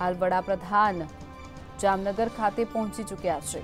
હાલ વડાપ્રધાન જામનગર ખાતે પહોંચી ચૂક્યા છે.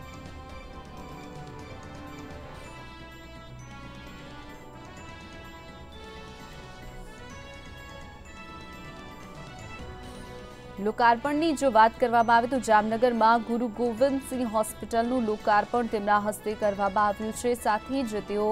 લોકાર્પણની જો વાત કરવામાં આવે તો જામનગરમાં ગુરુ ગોવિંદસિંહ હોસ્પિટલનું લોકાર્પણ તેમના હસ્તે કરવામાં આવ્યું છે. સાથે જ તેઓ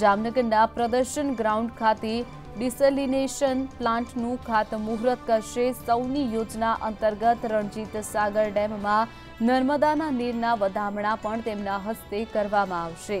જામનગરના પ્રદર્શન ગ્રાઉન્ડ ખાતે ડિસેલિનેશન પ્લાન્ટનું ખાતમુહૂર્ત કરશે સૌની યોજના અંતર્ગત રણજીત સાગર ડેમમાં નર્મદાના નીરના વધામણા પણ તેમના હસ્તે કરવામાં આવશે.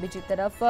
બીજી તરફ,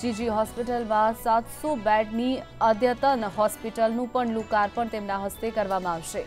જીજી હોસ્પિટલમાં સાતસો બેડની અદ્યતન હોસ્પિટલનું પણ લોકાર્પણ તેમના હસ્તે કરવામાં આવશે.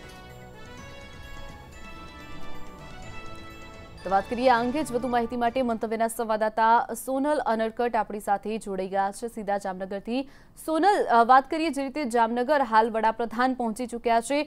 તો વાત કરીએ આ અંગે જ વધુ માહિતી માટે મંતવ્યના સંવાદદાતા સોનલ અનરકટ આપણી સાથે જોડાઈ ગયા છે. સીધા જામનગરથી. સોનલ વાત કરીએ જે રીતે જામનગર હાલ વડાપ્રધાન પહોંચી ચૂક્યા છે.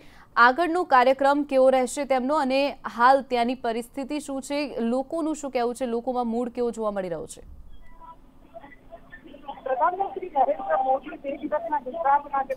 આગળનો કાર્યક્રમ કેવો રહેશે તેમનો અને હાલ ત્યાંની પરિસ્થિતિ શું છે? લોકોનું શું કહેવું છે? લોકોમાં મૂડ કેવો જોવા મળી રહ્યો છે? નરેન્દ્ર મોદી જે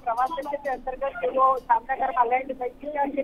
છે તે અંતર્ગત તેઓ જામનગરમાં લેન્ડ થઈ ચૂક્યા છે.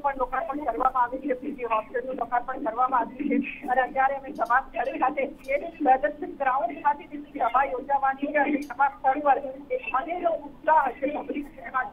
પણ લોકાર્પણ કરવામાં આવ્યું છે. પીજી હોસ્પિટલનું લોકાર્પણ કરવામાં આવ્યું છે. અને અત્યારે અમે સમાજ સ્થળ ખાતે છીએ. પ્રદર્શન ગ્રાઉન્ડ ખાતે સભા યોજાવાની છે, અને સમાજ સ્થળ પર એક અનેરો ઉત્સાહ છે. પબ્લિક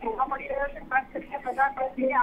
જોવા મળી રહ્યો છે. ખાસ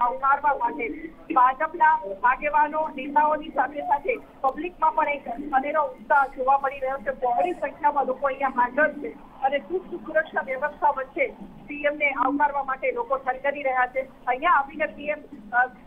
આવકારવા માટે ભાજપના આગેવાનો, નેતાઓની સાથે સાથે પબ્લિકમાં પણ એક અનેરો ઉત્સાહ જોવા મળી રહ્યો છે. બહોળી સંખ્યામાં લોકો અહીંયા હાજર છે અને ચુસ્ત સુરક્ષા વ્યવસ્થા વચ્ચે સીએમ ને આવકારવા માટે લોકો થનગની રહ્યા છે. અહીંયા આવીને પીએમ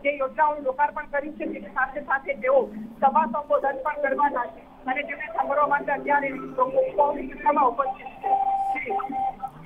જે યોજનાઓનું લોકાર્પણ કર્યું છે, તેની સાથે સાથે તેઓ સભા સંબોધન પણ કરવાના છે અને તેમને સાંભળવા માટે અત્યારે લોકો સંખ્યામાં ઉપસ્થિત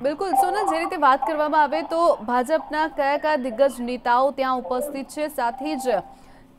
બિલકુલ. સોનલ, જે રીતે વાત કરવામાં આવે તો ભાજપના કયા કયા દિગ્ગજ નેતાઓ ત્યાં ઉપસ્થિત છે? સાથે જ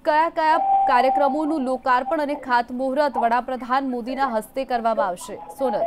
કયા કયા કાર્યક્રમોનું લોકાર્પણ અને ખાતમુહૂર્ત વડાપ્રધાન મોદીના હસ્તે કરવામાં આવશે? સોનલ.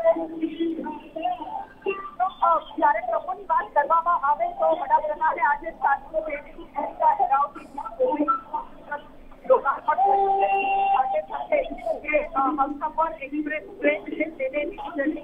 એક્સપ્રેસ ટ્રેન છે, તેને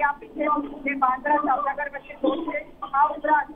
આપી છે. જે બાંદ્રા જામનગર વચ્ચે દોડશે આ ઉપરાંત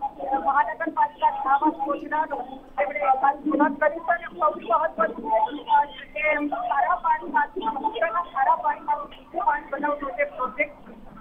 મહાનગરપાલિકાની આવાસ યોજનાનું તેમણે ખાતમુહૂર્ત કર્યું છે અને સૌથી મહત્વનું અ, કે ખારા પાણીમાંથી સમુદ્રના ખારા પાણીમાંથી મીઠું પાણી બનાવવાનો જે પ્રોજેક્ટ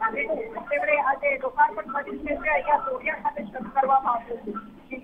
છે તેમણે આજે લોકાર્પણ કર્યું છે તે અહીંયા સોડિયા ખાતે શરૂ કરવામાં આવ્યું છે.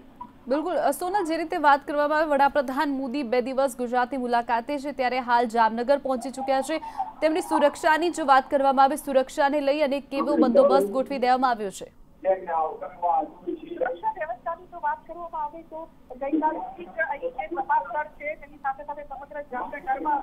બિલકુલ. સોનલ જે રીતે વાત કરવામાં આવે વડાપ્રધાન મોદી બે દિવસ ગુજરાતની મુલાકાતે છે. ત્યારે હાલ જામનગર પહોંચી ચૂક્યા છે. તેમની સુરક્ષાની જો વાત કરવામાં આવે સુરક્ષાને લઈ અને કેવો બંદોબસ્ત ગોઠવી દેવામાં આવ્યો છે. સુરક્ષા વ્યવસ્થાની જો વાત કરવામાં આવે તો ગઈકાલે સ્થળ છે તેની સાથે સાથે સમગ્ર જામનગરમાં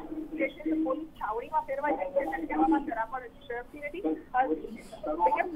પોલીસ છાવણીમાં ફેરવાઈ ગઈ છે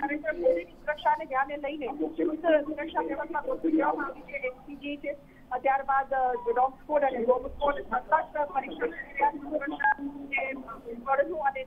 નરેન્દ્ર મોદીની સુરક્ષાને ધ્યાને લઈને ચુસ્ત સુરક્ષા વ્યવસ્થા ગોઠવી દેવામાં આવી છે. એસપીજી છે. ત્યારબાદ ડોગ સ્કોડ અને ડોગ સ્કોડ સતત પરીક્ષણ સુરક્ષા અને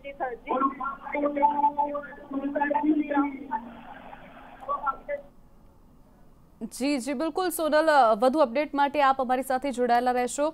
જી જી બિલકુલ. સોનલ વધુ અપડેટ માટે આપ અમારી સાથે જોડાયેલા રહેશો.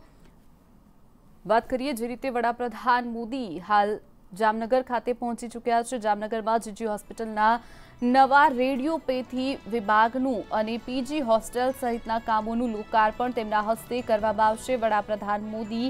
વાત કરીએ જે રીતે વડાપ્રધાન મોદી હાલ જામનગર ખાતે પહોંચી ચૂક્યા છે. જામનગરમાં જીજી હોસ્પિટલના નવા રેડિયોપેથી વિભાગનું અને પીજી હોસ્ટેલ સહિતના કામોનું લોકાર્પણ તેમના હસ્તે કરવામાં આવશે. વડાપ્રધાન મોદી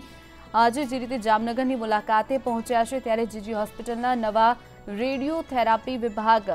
આજે જે રીતે જામનગરની મુલાકાતે પહોંચ્યા છે, ત્યારે જીજી હોસ્પિટલના નવા રેડિયોથેરાપી વિભાગ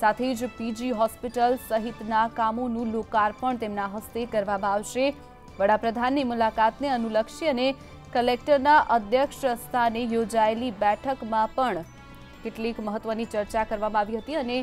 સાથે જ પીજી હોસ્પિટલ સહિતના કામોનું લોકાર્પણ તેમના હસ્તે કરવામાં આવશે. વડાપ્રધાનની મુલાકાતને અનુલક્ષી અને કલેક્ટરના અધ્યક્ષ સ્થાને યોજાયેલી બેઠકમાં પણ કેટલીક મહત્વની ચર્ચા કરવામાં આવી હતી અને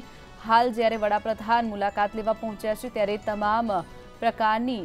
હાલ જ્યારે વડાપ્રધાન મુલાકાત લેવા પહોંચ્યા છે, ત્યારે તમામ પ્રકારની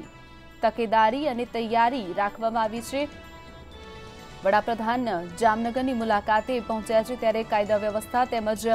તકેદારી અને તૈયારી રાખવામાં આવી છે. વડાપ્રધાન જામનગરની મુલાકાતે પહોંચ્યા છે, ત્યારે કાયદા વ્યવસ્થા તેમજ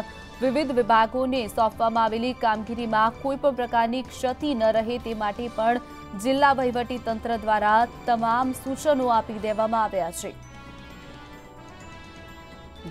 વિવિધ વિભાગોને સોંપવામાં આવેલી કામગીરીમાં કોઈ પણ પ્રકારની ક્ષતિ ન રહે તે માટે પણ જિલ્લા વહીવટી તંત્ર દ્વારા તમામ સૂચનો આપી દેવામાં આવ્યા છે.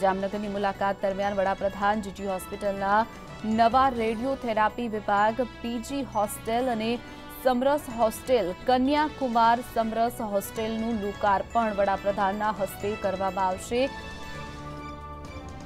જામનગરની મુલાકાત દરમિયાન વડાપ્રધાન જીજી હોસ્પિટલના નવા રેડિયોથેરાપી વિભાગ, પીજી હોસ્ટેલ અને સમરસ હોસ્ટેલ, કન્યાકુમાર સમરસ હોસ્ટેલનું લોકાર્પણ વડાપ્રધાનના હસ્તે કરવામાં આવશે.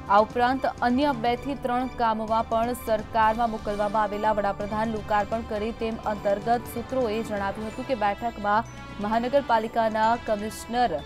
આ ઉપરાંત અન્ય બેથી ત્રણ કામોમાં પણ સરકારમાં મોકલવામાં આવેલા વડાપ્રધાન લોકાર્પણ કરી તેમ અંતર્ગત સૂત્રોએ જણાવ્યું હતું કે બેઠકમાં મહાનગરપાલિકાના કમિશનર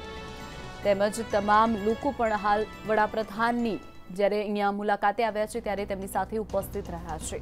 તેમજ તમામ લોકો પણ હાલ વડાપ્રધાનની જ્યારે અહીંયા મુલાકાતે આવ્યા છે ત્યારે તેમની સાથે ઉપસ્થિત રહ્યા છે.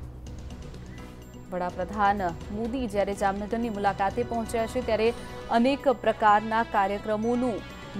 વડાપ્રધાન મોદી જ્યારે જામનગરની મુલાકાતે પહોંચ્યા છે ત્યારે અનેક પ્રકારના કાર્યક્રમોનું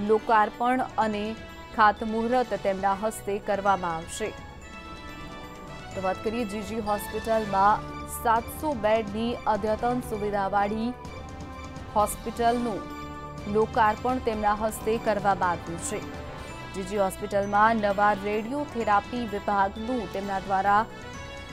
લોકાર્પણ અને ખાતમુહૂર્ત તેમના હસ્તે કરવામાં આવશે. તો વાત કરીએ જીજી હોસ્પિટલમાં સાતસો બેડની અદ્યતન સુવિધાવાળી હોસ્પિટલનું લોકાર્પણ તેમના હસ્તે કરવામાં આવ્યું છે. જીજી હોસ્પિટલમાં નવા રેડિયોથેરાપી વિભાગનું તેમના દ્વારા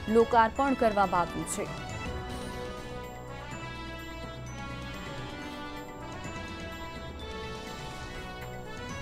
લોકાર્પણ કરવામાં આવ્યું છે.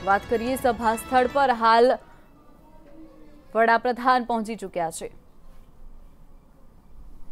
વાત કરીએ સભા પર, હાલ વડાપ્રધાન પહોંચી ચૂક્યા છે.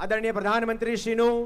આદરણીય પ્રધાનમંત્રી શ્રીનું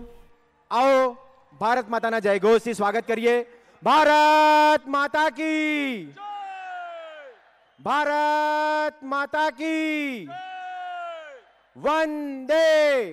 આવો ભારત માતાના જયઘોષથી સ્વાગત કરીએ. ભારત માતા કી भारत माता की। वंदे।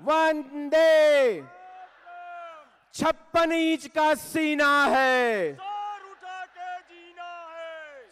वंदे। छप्पन इंच का सीना है।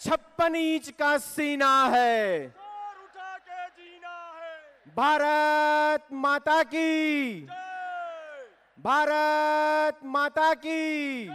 छप्पन इंच का सीना है। भारत माता की। भारत माता की।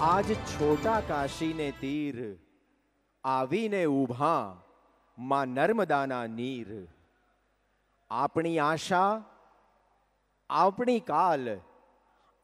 આજ છોટા કાશીને તીર, આવીને ઊભા માં નર્મદાના નીર. આપણી આશા, આપણી કાલ,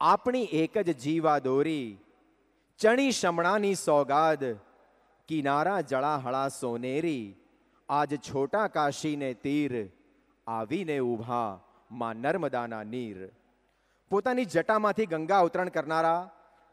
આપણી એક જ જીવા દોરી, ચણી શમણાની સોગાદ, કિનારા જળાહળા સોનેરી, આજ છોટા કાશીને તીર, આવીને ઊભા માં નર્મદાના નીર. પોતાની જટામાંથી ગંગા અવતરણ કરનારા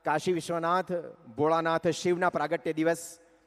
કાશી વિશ્વનાથ, ભોળાનાથ શિવના પ્રાગટ્ય દિવસ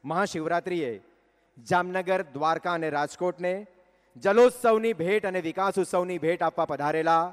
મહાશિવરાત્રિએ જામનગર, દ્વારકા અને રાજકોટને જલોત્સવની ભેટ અને વિકાસ ઉત્સવની ભેટ આપવા પધારેલા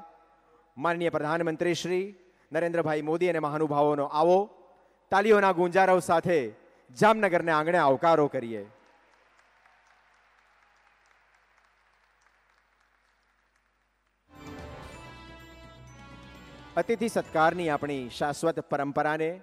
માનનીય પ્રધાનમંત્રી શ્રી નરેન્દ્રભાઈ મોદી અને મહાનુભાવોનો આવો. તાલીઓના ગુંજારવ સાથે જામનગરને આંગણે આવકારો કરીએ. અતિથિ સત્કારની આપણી શાશ્વત પરંપરાને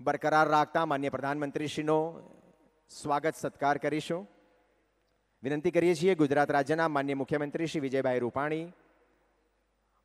બરકરાર રાખતા માન્ય પ્રધાનમંત્રીશ્રીનો સ્વાગત સત્કાર કરીશું. વિનંતી કરીએ છીએ ગુજરાત રાજ્યના માન્ય મુખ્યમંત્રી શ્રી વિજયભાઈ રૂપાણી,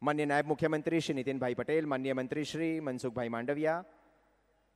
માન્ય નાયબ મુખ્યમંત્રી શ્રી નીતિનભાઈ પટેલ, માન્ય મંત્રી શ્રી મનસુખભાઈ માંડવિયા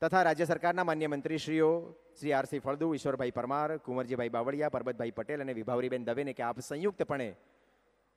તથા રાજ્ય સરકારના માન્ય મંત્રીશ્રીઓ શ્રી આરસી ફળદુ, ઈશ્વરભાઈ પરમાર, કુંવરજીભાઈ બાવળિયા, પરબતભાઈ પટેલ અને વિભાવરીબેન દવેને કે આપ સંયુક્તપણે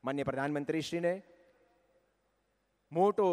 માન્ય પ્રધાનમંત્રીશ્રીને મોટો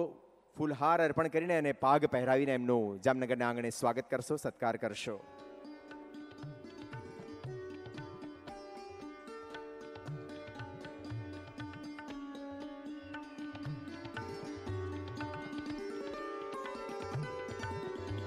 ફૂલહાર અર્પણ કરીને અને પાગ પહેરાવીને એમનું જામનગરના આંગણે સ્વાગત કરશો, સત્કાર કરશો.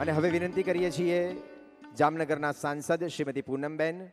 અને હવે વિનંતી કરીએ છીએ જામનગરના સાંસદ શ્રીમતી પૂનમબેન,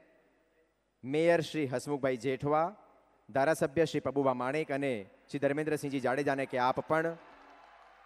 મેયર શ્રી હસમુખભાઈ જેઠવા, ધારાસભ્ય શ્રી પબુભા માણેક અને શ્રી ધર્મેન્દ્રસિંહજી જાડેજાને કે આપ પણ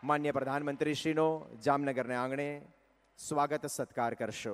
માન્ય પ્રધાનમંત્રીશ્રીનો જામનગરને આંગણે સ્વાગત સત્કાર કરશો.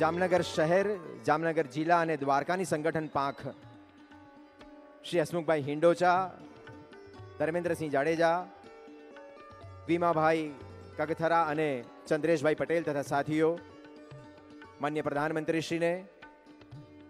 જામનગર શહેર, જામનગર જિલ્લા અને દ્વારકાની સંગઠન પાંખ શ્રી હસમુખભાઈ હિંડોચા, ધર્મેન્દ્રસિંહ જાડેજા, ભીમાભાઈ કગથરા અને ચંદ્રેશભાઈ પટેલ તથા સાથીઓ, માન્ય પ્રધાનમંત્રીશ્રીને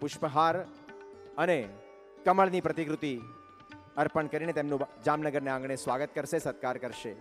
પુષ્પહાર અને કમળની પ્રતિકૃતિ અર્પણ કરીને તેમનું જામનગરને આંગણે સ્વાગત કરશે, સત્કાર કરશે.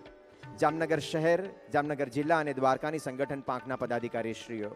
જામનગર શહેર, જામનગર જિલ્લા અને દ્વારકાની સંગઠન પાંખના પદાધિકારીશ્રીઓ.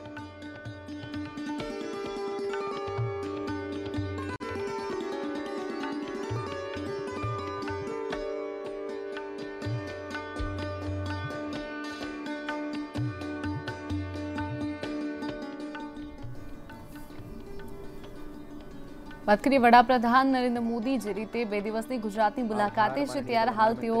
વાત કરીએ વડાપ્રધાન નરેન્દ્ર મોદી જે રીતે બે દિવસની ગુજરાતની મુલાકાતે છે ત્યારે હાલ તેઓ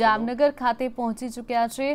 જામનગર ખાતે પહોંચી ચૂક્યા છે.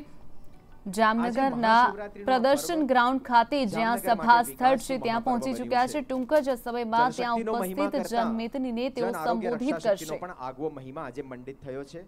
જામનગરના પ્રદર્શન ગ્રાઉન્ડ ખાતે જ્યાં સભા સ્થળ છે ત્યાં પહોંચી ચૂક્યા છે. ટૂંક જ સમયમાં ત્યાં ઉપસ્થિત જનમેદનીને તેઓ સંબોધિત કરશે. આગવો મહિમા આજે મંડિત થયો છે.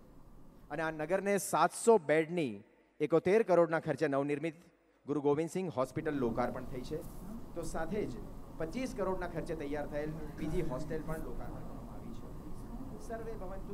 અને આ નગરને સાતસો બેડની એકોતેર કરોડના ખર્ચે નવનિર્મિત ગુરુ ગોવિંદસિંહ હોસ્પિટલ લોકાર્પણ થઈ છે. તો સાથે જ પચીસ કરોડના ખર્ચે તૈયાર થયેલ બીજી હોસ્ટેલ પણ લોકાર્પણ કરવામાં આવી છે. સર્વે ભવંતુ